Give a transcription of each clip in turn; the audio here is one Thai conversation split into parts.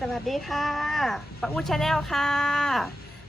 สวัสดีค่ะปะอูชาแนลค่ะ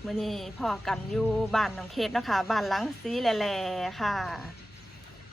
มื่อนี้พ่อกันอยู่บ้านน้องเคสนะคะบ้านหลังซีแหล่ๆค่ะ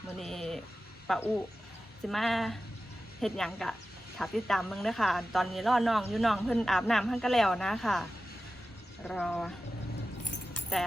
มื่อนี้ปะอูสิมาเฮ็ดหยังกะถับติดตามมึงเด้อค่ะ ตอนนี้รอน้องอยู่น้องเพิ่นอาบน้ำเพิ่นก็แล้วนะค่ะ รอ แต่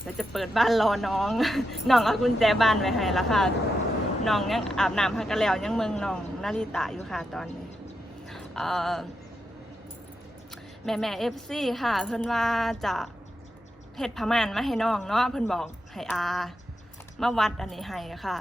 เดี๋ยวจะเปิดบ้านรอน้อง น้องเอากุญแจบ้านไว้ให้แล้วค่ะน้องยังอาบน้ำเพิ่นก็แล้วยังเมืองน้องนาริตะอยู่ค่ะตอนนี้เอ่อ แม่แม่เอฟซีค่ะ เพิ่นว่าจะเฮ็ดพม่านมาให้น้องเนาะเพิ่นบอกให้อามาวัดอันนี้ให้ค่ะ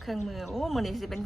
เครื่องมือโอ้มือนี้สิเป็น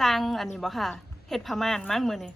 สร้างอันนี้บ่ค่ะเฮ็ดพม่านมั้งมือนี้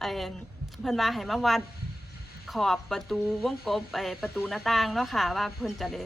เอ่เพิ่นว่าให้มาวัดขอบประตูวงกบไอ้ประตูหน้าต่างเนาะค่ะ ว่าเพิ่นจะได้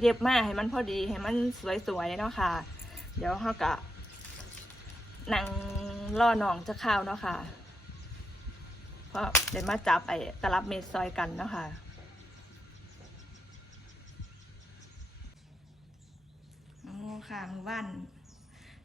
เรียบมากให้มันพอดีให้มันสวยๆเนาะค่ะ เดี๋ยวเฮาก็นั่งล่อน้องจะเข้าวเนาะค่ะ เพราะเดี๋ยวมาจับไปตลับเมตรซอยกันเนาะค่ะโอ้ค่ะมือบ้าน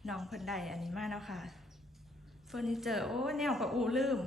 น้องเพิ่นได้อันนี้มากเนาะค่ะเฟอร์นิเจอร์โอ้แนวปะอูลืม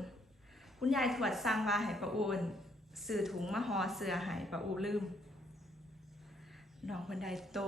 คุณยายถวดสั่งมาให้ปะอูนสื่อถุงมาหอเสือให้ปะอูลืมน้องเพิ่นได้โต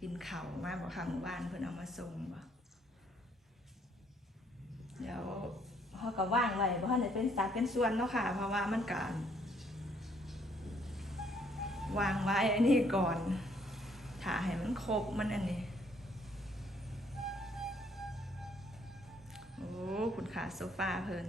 กินเข่ามากบอกค่ะหมู่บ้านเพิ่นเอามาส่งบ่เดี๋ยว เขาก็ว่างไว้เพราะว่าเนี่ยเป็นสัดเป็นส่วนเนาะค่ะ เพราะว่ามันการวางไว้อันนี้ก่อนถ้าให้มันครบมันอันนี้ โอ้คุณขาโซฟาเพิ่น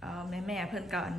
เออแม่แม่เพิ่นก่อน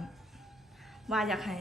ว่าอยากให้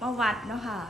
มาวัดเนาะค่ะ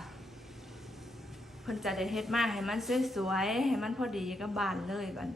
เพิ่นจะได้เฮ็ดมาให้มันสวยๆให้มันพอดีกับบานเลยบัด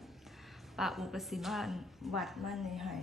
ปะอุปสิมาวัดมันนี่ให้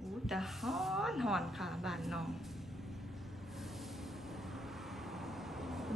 อู้แต่ฮ้อนหอนค่ะบ้านน้อง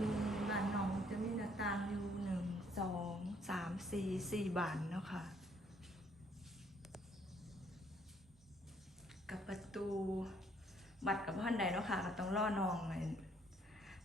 มีบ้านน้องจะมีหน้าต่างอยู่หนึ่งสองสามสี่สี่บานเนาะค่ะ กับประตูบัดกับพ่านใดเนาะค่ะก็ต้องล่อน้อง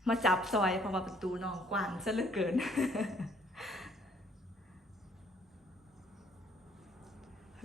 มาจับซอยเพราะว่าประตูน้องกว้างซะเหลือเกิน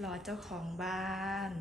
รอเจ้าของบ้าน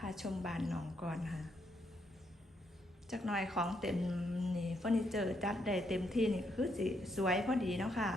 พาชมบ้านหนองก่อนค่ะจักหน่อยของเต็มนี่เฟอร์นิเจอร์จัดได้เต็มที่นี่คือสิสวยพอดีเนาะค่ะ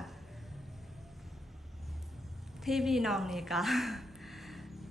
ทีวีน้องนี่ก็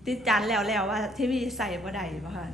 ติดจานแล้วแล้วว่าทีวีใส่บ่ได้บ่ค่ะ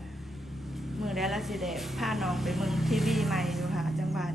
มือได้ละสิเดพาน้องไปเมืองทีวีใหม่อยู่ค่ะ จังหวัด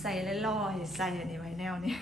ใส่แล้วล่อให้ใส่อันนี้ไว้แนวนี้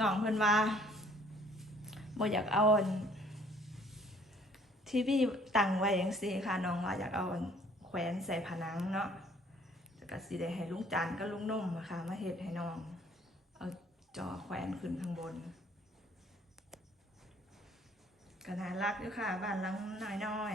น้องเพิ่นว่าบ่อยากเอาอ ทีวีตั้งไว้ยังซี่ค่ะน้องว่าอยากเอาแขวนใส่ผนังเนาะแล้วก็สิได้ให้ลุงจันก็ลุงนุ่มอะคะมาเฮ็ดให้น้อง เอาจอแขวนขึ้นข้างบนก็น่ารักอยู่ค่ะ บ้านหลังน้อย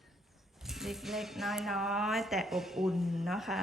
ๆ เล็กๆ น้อยๆ แต่อบอุ่นเนาะค่ะ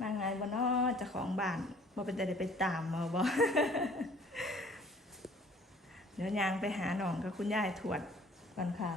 มาไงบ่เนาะจ้าของบ้านบ่เป็นแต่ได้ไปตามมาบ่ ดี๋ยวยางไปหาหนองกับคุณยายถวดก่อนค่ะ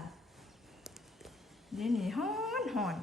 เดี๋ยวนี้ฮ้อนหอน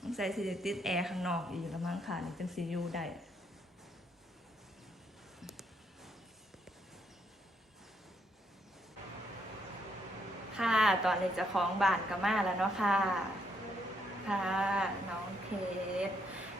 ต้องใส่สิติดแอร์ข้างนอกอีกแล้วมั้งค่ะนี่จังสิอยู่ได้ค่ะ ตอนนี้จะของบานก็มาแล้วเนาะค่ะ ค่ะ น้องเคส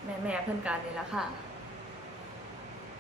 แม่แม่เพื่อนกันนี่แหละค่ะ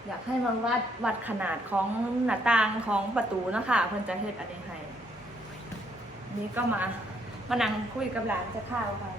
อยากให้มันวัดวัดขนาดของหน้าต่างของประตูเนาะคะเพื่อนจะเฮ็ดอันนี้ให้นี่ก็มามานั่งคุยกับหลานจะข้าวค่ะ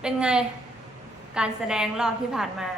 เป็นไงการแสดงรอบที่ผ่านมา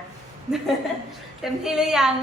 เต็มที่หรือยัง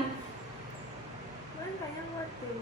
มันก็ยังว่าตื่น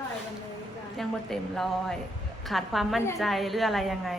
ลอยวันเลยจ้ะยังบ่เต็มร้อย ขาดความมั่นใจหรืออะไรยังไง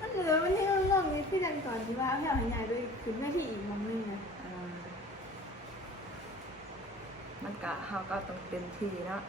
มันเหลือวันที่เรื่องนี้พี่ดันก่อนที่ว่าพี่เอาหันใหญ่ด้วยคือแม่พี่อีกมองนึงนะ เออ มันก็เฮาก็ต้องเต็มที่เนาะ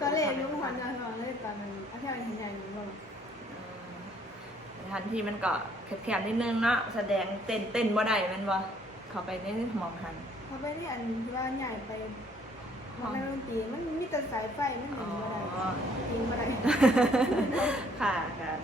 ตอนแรกนุ่งหันยาวๆเลยตอนนั้นเอาพี่เอาหันใหญ่หนูบอกเออทันทีมันก็แคบๆนิดนึงเนาะแสดงเต้นเต้นบ่ได้แมันบ่เข้าไปในหมองหันพอไปที่อันที่ว่าใหญ่ไปมันไม่ดนตรีมันมีแต่สายไฟมันเห็นอะไรอ๋อจริงอะไรค่ะกัน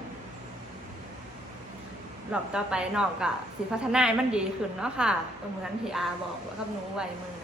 รอบต่อไปน้องก็สิพัฒนาให้มันดีขึ้นเนาะค่ะก็เหมือนที่อาบอกว่ากับหนูไว้มือนั้น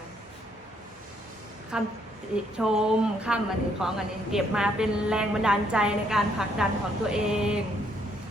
คำชมข้ามอันนี้ของอันนี้เก็บมาเป็นแรงบันดาลใจในการผลักดันของตัวเอง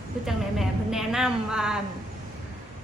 คือจังแม่แม่เพิ่นแนะนำว่า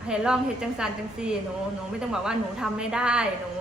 ให้ลองเฮ็ดจังซันจังซี่หนูหนูไม่ต้องบอกว่าหนูทำไม่ได้หนู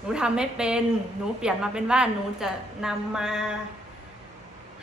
หนูทำไม่เป็น หนูเปลี่ยนมาเป็นว่าหนูจะนำมา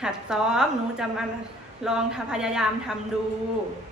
หัดซ้อม หนูจะมาลองทพยายามทำดู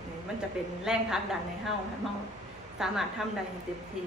นี่มันจะเป็นแรงผลักดันในเฮาให้เฮาสามารถทำได้เต็มที่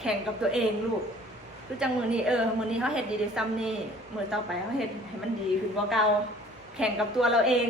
แข่งกับตัวเองลูก รู้จังมือนี้เออมือนี้เขาเฮ็ดดีได้ซ้ำนี่มือต่อไปเขาเฮ็ดให้มันดีขึ้นกว่าเก่าแข่งกับตัวเราเอง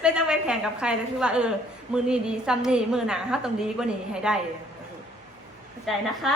ไม่ต้องไปแข่งกับใครแต่คือว่าเออ มือนี้ดีซ้ำนี่มือหนาเขาต้องดีกว่านี้ให้ได้เข้าใจนะคะ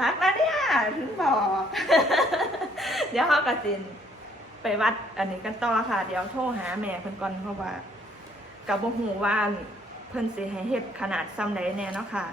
รักนะเนี่ยถึงบอก เดี๋ยวเขากระสินไปวัดอันนี้กันต่อค่ะ เดี๋ยวโทรหาแม่เพิ่นก่อนเพราะว่ากับบ่ฮู้ว่านเพิ่นสิให้เฮ็ดขนาดซ้ำใดแน่เนาะค่ะ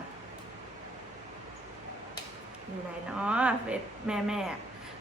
อยู่ไหนเนาะเฟซแม่แม่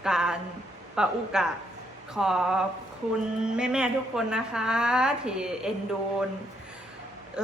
การปะอุกะขอบคุณแม่แม่ทุกคนนะคะ ที่เอ็นดูน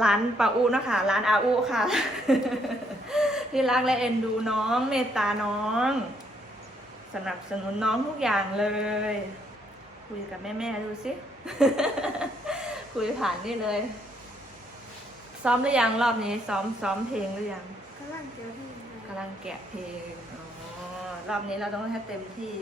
ร้านปะอุนะคะร้านอาอุค่ะ ที่รักและเอ็นดูน้องเมตตาน้อง สนับสนุนน้องทุกอย่างเลย คุยกับแม่แม่ดูสิ คุยผ่านนี่เลย ซ้อมหรือยังรอบนี้ ซ้อมซ้อมเพลงหรือยังกำลังเจอที่ กำลังแกะเพลงอ๋อรอบนี้เราต้องให้เต็มที่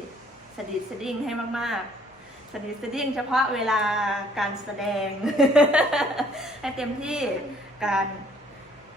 สดิดสดิ้งให้มากๆ สดิดสดิ้งเฉพาะเวลาการแสดง ให้เต็มที่การ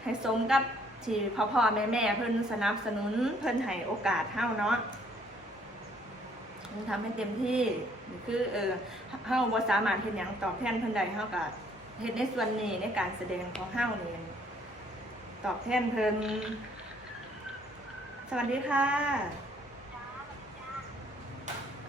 ให้สมกับที่พ่อพ่อแม่แม่เพิ่นสนับสนุนเพิ่นให้โอกาสเฮาเนาะทำให้เต็มที่คือเออเฮาบ่สามารถเฮ็ดหยังตอบแทนเพิ่นได้เฮาก็เฮ็ดในส่วนนี้ในการแสดงของเฮานี่ตอบแทนเพิ่น วัสดีค่ะ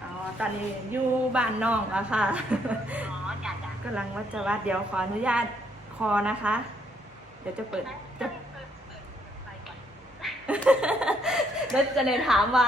อ๋อตอนนี้อยู่บ้านน้องแล้วค่ะอ๋อจ้ะจ้ะกำลังว่าจะวัดเดี๋ยวขออนุญาตคอนะคะ เดี๋ยวจะเปิดจะไปก่อนเดี๋ยวจะเลยถามว่า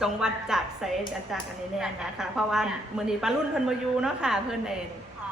ตรงวัดจากไซจากอันนี้แน่นะคะ เพราะว่ามือนี้ปลารุ่นเพิ่นมาอยู่เนาะค่ะ เพิ่นเองอ๋อ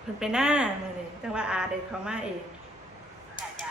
เพิ่นไปหน้ามือนี้จังว่าอาเด็กเขามาเอง จ้ะจ้ะ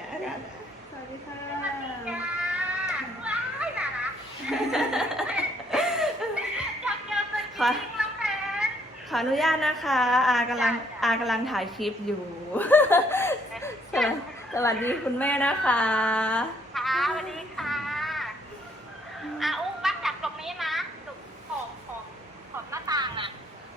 เดี๋ยวเดี๋ยวเดี๋ยวสวัสดีค่ะจ้าว้ายน่ารักอยากเจอตัวจริงน้องแพนขออนุญาตนะคะ อากำลังอากำลังถ่ายคลิปอยู่ สวัสสวัสดีคุณแม่นะคะ ค่ะสวัสดีค่ะอะอุ้มบักจากตรงนี้นะตุกของของของหน้าต่างอะ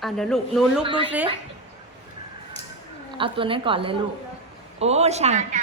อะเดี๋ยวลูกหนูลูกดูสิ เอาตัวนี้ก่อนเลยลูก โอ้ช่างจา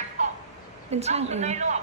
กของ เป็นช่างเองไม่ลวก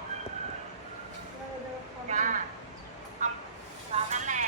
จ้าทำร้านนั่นแหละ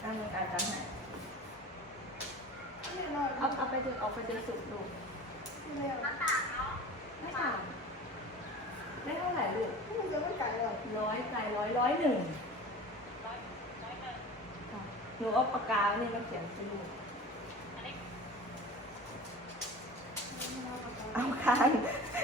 ช่างในการจัดให้ไม่รอดเอาเอาไปเดินออกไปเดินสุดลูกไม่เร็วหน้าต่างเนาะไม่ต่างได้เท่าไหร่ลูกมันจะไม่ไก่หรอกร้อยใจร้อยร้อยหนึ่งร้อยร้อยหนึ่งค่ะหนูเอาปากกานี่มาเขียนสิลูก อันนี้ เอาค้าง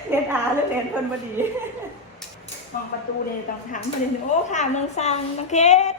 เรียนอาหรือเรียนเพิ่นพอดีมองประตูเดยต้องถามพอดีโอ้ค่ะเมืองซังน้องเคส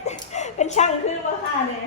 เป็นช่างขึ้นมาค่ะเนี่ย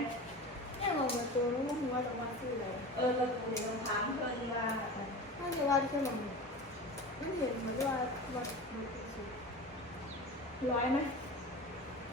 เนี่ยเราประตูรู้หัวแต่ว่าชื่ออะไรเออประตูเดยต้องถามเพิ่นว่าถ้าจะว่าที่ขนมไม่เห็นเหมือนว่าวัดมันเป็นสุดร้อยไหม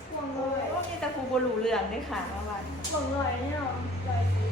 ห่วงโอ้เลยมีแต่ครูบรูเรืองด้วยค่ะเมื่อวานห่วงเลยเนี่ยลอยสี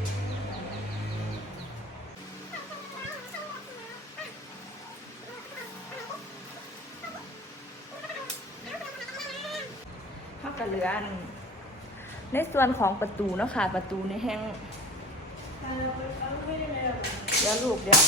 ือในส่วนของประตูเนาะค่ะ ประตูในแห้งเดี๋ยวลูกเดี๋ยว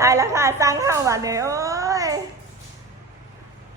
ตายแล้วค่ะสร้างห้าวันเลยโอ้ย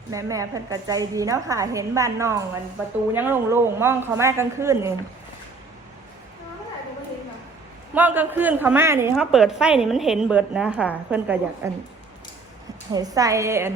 แม่แม่เพิ่นก็ใจดีเนาะค่ะ เห็นบ้านน้องมันประตูยังโล่งๆมองเขามากลางคืนนี่เราไม่องกลางคืนเขามานี่เขาเปิดไฟนี่มันเห็นเบิดนะค่ะ เพิ่นก็อยากอันให้ใส่อัน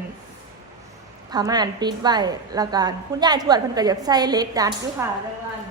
ผ้าม่านปิดไว้แล้วก็คุณยายทวดเพิ่นก็อยากใส่เหล็กดัดอยู่ค่ะในวัน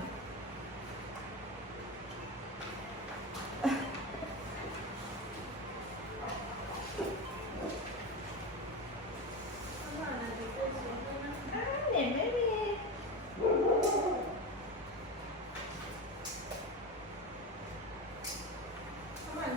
เน็ตไม่มี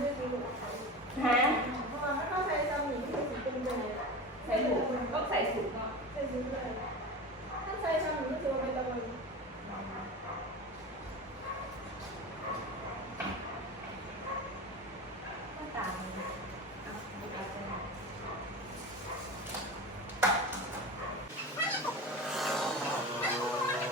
ด้วยดีกว่า ฮะ เพราะว่าถ้าใส่ซ้ำหนึ่งที่จะเป็นเลย ใส่ถุงต้องใส่ถุงเนาะ ใส่ซื้อเลยถ้าใส่ซ้ำหนึ่งก็จะไปตะวัน ก็ตามเอาเอาไปเลย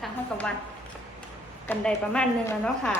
ทางห้องกับวัด กันได้ประมาณหนึงแล้วเนาะค่ะ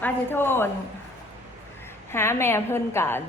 ว่าสิโทษหาแม่เพิ่นกัน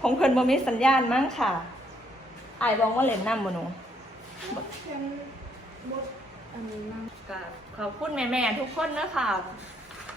คงเพิ่นบ่มีสัญญาณมั้งค่ะอายบอกว่าเล่นน้ำบ่หนูแค่บดอันนี้มาก็ขอบคุณแม่ๆทุกคนเนาะค่ะ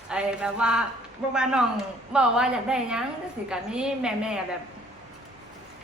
ไอ้แบบว่าบ่ว่าน้องบอกว่าอยากได้หยังจังซี่ก็มีแม่ๆแบบ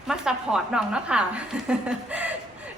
มาซัพพอร์ตน้องเนาะค่ะ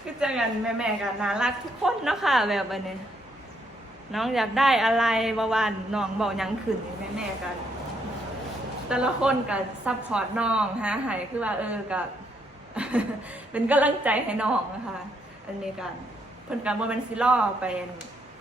คือเจอกันแม่ๆกันน่ารักทุกคนเนาะค่ะแบบอัน นี้น้องอยากได้อะไรบ่ว่าน้องบอกหยังขึ้นนี่แม่ๆกัน แต่ละคนก็ซัพพอร์ตน้องหาใหายคือว่าเออกับเป็นกำลังใจให้น้องนะคะอันนี้กันเพิ่นกันบ่แม่นสิล่อไป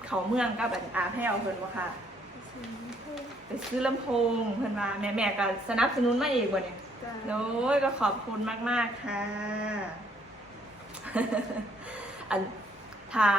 เขาเมืองกับอันอาแพ้วเพิ่นบ่ค่ะไปซื้อลำโพงเพิ่นว่าแม่ๆก็สนับสนุนมาอีกบ่เนี่ยจ้าโอ้ยก็ขอบคุณมาก ๆ ค่ะ อันทา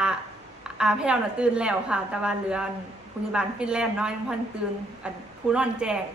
อาแพลวน่ะตื่นแล้วค่ะ แต่ว่าเรือนพยาบาลฟินแลนด์น้อยพันตื่นอันผู้นอนแจง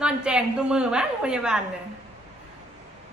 นอนแจงตัวมือมั้งพยาบาลเนี่ย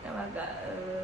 แต่ว่าก็เออ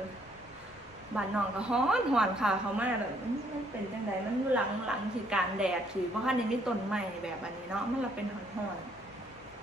บ้านน้องก็ฮ้อนหอนค่ะเขามาแบบมันเป็นจังไดมันอยู่หลังหลังที่กลารแดดถือว่าคันนี้มีต้นไม้แบบอันนี้เนาะมันละเป็นหอน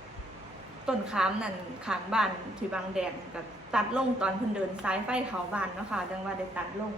ๆต้นขามนั่นขางบ้านที่บางแดดกับตัดลงตอนเพิ่นเดินสายไฟเขาบ้านเนาะค่ะจังว่าได้ตัดลง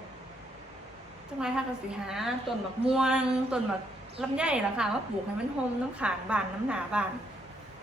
จังไรถ้าก็สิหาต้นบักม่วงต้นบักลำไยล่ะค่ะว่าปลูกให้มันโฮมน้ำขางบ้านน้ำหนาบ้าน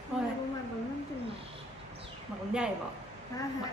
โอ้ยประมาณประมาณจุดหน่อยบักลำไยบอกห้าห้า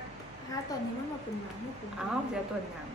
ห้าตอนนี้มันมาเป็นหมาไม่เป็นเอ้าเสียต้นหยัง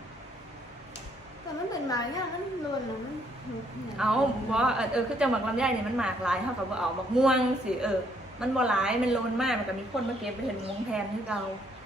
แต่มันเป็นหมาอย่างนั้นโดนแล้วมันหุบนี่ยเอาบ่เออเออคือจังบักลำไยเนี่ยมันหมากหลายเท่ากับว่าเอาบักม่วงสิเออ มันบ่หลายมันโลนมากมันก็มีคนมาเก็บไปเห็นมงแทนที่เรา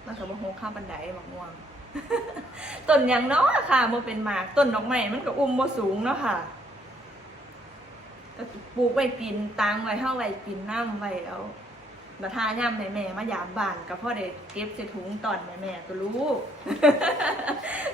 มันก็บ่โฮงข้าวบันไดบักม่วง ต้นหยังเนาะค่ะบ่เป็นหมากต้นดอกไม้มันก็อุ้มบ่สูงเนาะค่ะก็ปลูกไว้กินตางไว้เฮาไว้กินน้ำไว้แล้วบัทายามแม่ๆมายามบานก็พอได้เก็บใส่ถุงตอนแม่ๆก็รู้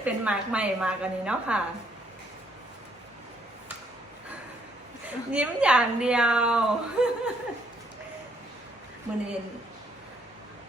เป็นหมากใหม่มากันนี้เนาะค่ะ ยิ้มอย่างเดียวมือเนี้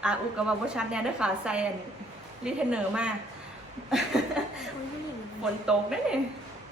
อาอุกกับว่าบ่ชัดเนี่ยด้วยค่ะใส่อัน รีเทนเนอร์มากคนที่หนึ่งฝนตกได้เนี่ย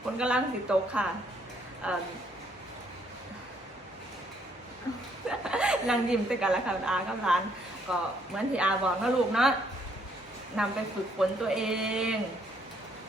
ฝนกำลังสิตกค่ะเอิ่มนั่งยิ้มด้วยกันแล้วค่ะอากับร้าน ก็เหมือนที่อาบอกนะลูกเนาะนำไปฝึกฝนตัวเอง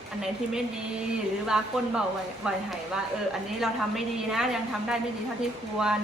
อันไหนที่ไม่ดี หรือว่าคนเบาไว้ไว้ให้ว่า เออ อันนี้เราทำไม่ดีนะ ยังทำได้ไม่ดีเท่าที่ควร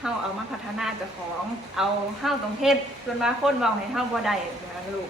เฮาเอามาพัฒนาเจ้าของ เอาเฮาตรงเทศจนว่าคนเบาให้เฮาบ่ได้นะลูก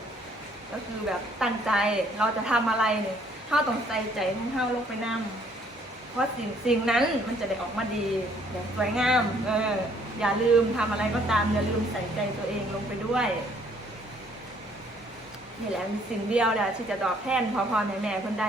ก็คือแบบตั้งใจเราจะทำอะไรเนี่ยเฮาต้องใส่ใจของเฮาลงไปนำเพราะสิ่งสิ่งนั้นมันจะได้ออกมาดีอย่างสวยงามเอออย่าลืมทำอะไรก็ตามอย่าลืมใส่ใจตัวเองลงไปด้วยนี่แหละสิ่งเดียวแหละที่จะตอบแทนพ่อพอแม่แม่คนใด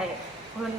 คน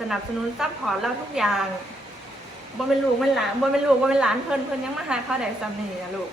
สนับสนุนซัพพอร์ตเราทุกอย่างบ่เป็นลูกเป็นหลานบ่เป็นลูกบ่เป็นหลานเพิ่นเพิ่นยังมาหาข้าวได้ซ้ำนี่นะลูก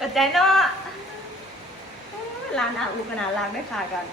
กระใจเนาะ ร้านอาอุกนารักได้วยค่ะกัน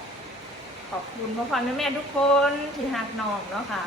ขอบคุณพ่อพ่อแม่แม่ทุกคนที่หักน้องเนาะค่ะ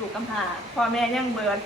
ลูกกำพร้าพ่อแม่ยังเบิด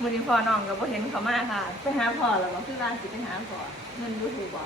มือนี้พ่อน้องก็บ่เห็นเขามาค่ะ ไปหาพ่อแล้วบ่คือว่าสิไปหาพ่อเงินยูทูบบ่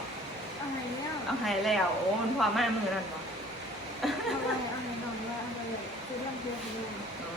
อะไรเนี่ยเอาให้แล้วโอ้มันพ่อมามือนั่นบ่อะไรอะไรนอนว่าอะไรคือเรื่องเพื่อนเรื่องอ๋อ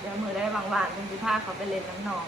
เดี๋ยวมือได้วางๆเป็นสิพาเขาไปเล่นน้ำหนอง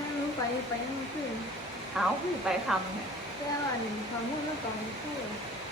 ไม่รู้ไปไปนั่นคือ เอาคือไปคำเนี่ยแค่ว่าหนึ่งความพูดเมื่อก่อนคือ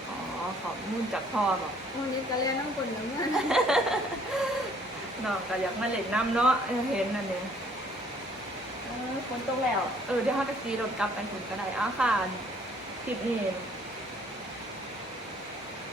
อ๋อขอบมุ่นจากพ่อบอกวันนี้ก็เรียนน้ำคนอย่างนั้นน้องก็อยากมาเล่นน้ำเนาะเออเห็นนั่นเนี่ยเออฝนตกแล้ว เออเดี๋ยวเขาจะขี่รถกลับไปถึงก็ได้อ้าวค่ะคลิปนี้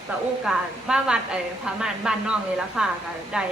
ตะอู้การมาวัดไอ้พามานบ้านน้องนี่ละค่ะก็ได้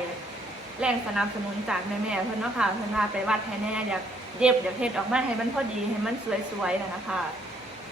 แรงสนับสนุนจากแม่ๆเพิ่นเนาะค่ะเพิ่นพาไปวัดแท้แน่อยาก เย็บอยากเฮ็ดออกมาให้มันพอดีให้มันสวยๆนะนะคะ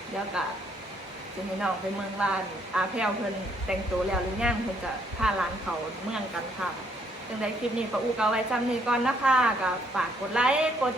เดี๋ยวก็จะให้น้องไปเมืองบ้าน อาแพรวเพิ่นแต่งตัวแล้วหรือยังเพิ่นจะพาร้านเขาเมืองกันค่ะจังใดคลิปนี้ป้าอูก็เอาไว้จำนี้ก่อนนะคะก็ฝากกดไลค์กด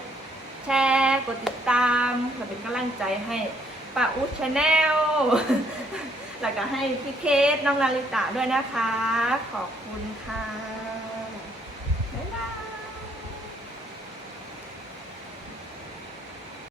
แชร์กดติดตามเพื่อเป็นกำลังใจให้ป้าอูชาแนลแล้วก็ให้พี่เคสน้องนาริตะด้วยนะคะ ขอบคุณค่ะ